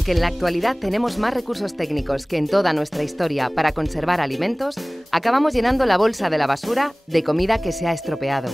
Aunque en la actualidad tenemos más recursos técnicos que en toda nuestra historia para conservar alimentos, acabamos llenando la bolsa de la basura de comida que se ha estropeado.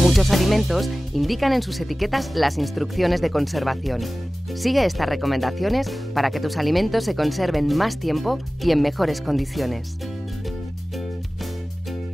Muchos alimentos indican en sus etiquetas las instrucciones de conservación. Sigue estas recomendaciones para que tus alimentos se conserven más tiempo y en mejores condiciones.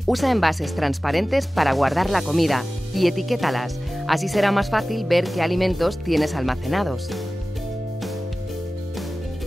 Usa envases transparentes para guardar la comida y etiquétalas. Así será más fácil ver qué alimentos tienes almacenados.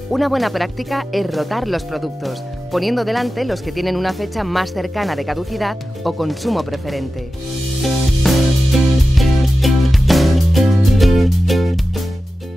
Una buena práctica es rotar los productos, poniendo delante los que tienen una fecha más cercana de caducidad o consumo preferente.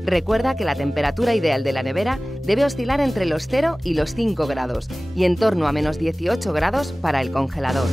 Recuerda que la temperatura ideal de la nevera debe oscilar entre los 0 y los 5 grados y en torno a menos 18 grados para el congelador.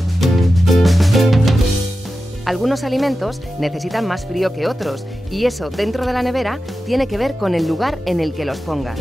Algunos alimentos necesitan más frío que otros y eso dentro de la nevera tiene que ver con el lugar en el que los pongas.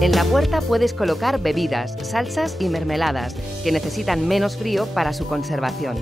En la puerta puedes colocar bebidas, salsas y mermeladas que necesitan menos frío para su conservación.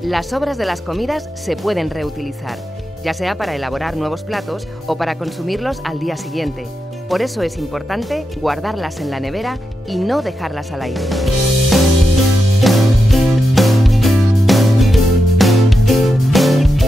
Las sobras de las comidas se pueden reutilizar, ya sea para elaborar nuevos platos o para consumirlos al día siguiente. Por eso es importante guardarlas en la nevera y no dejarlas al aire.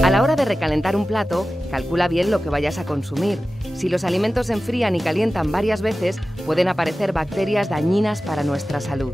A la hora de recalentar un plato, calcula bien lo que vayas a consumir. Si los alimentos se enfrían y calientan varias veces, pueden aparecer bacterias dañinas para nuestra salud.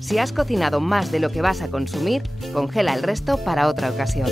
Si has cocinado más de lo que vas a consumir, congela el resto para otra ocasión.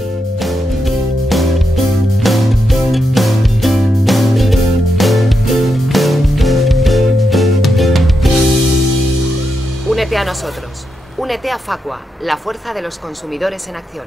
Únete a nosotros. Únete a Facua, la fuerza de los consumidores en acción.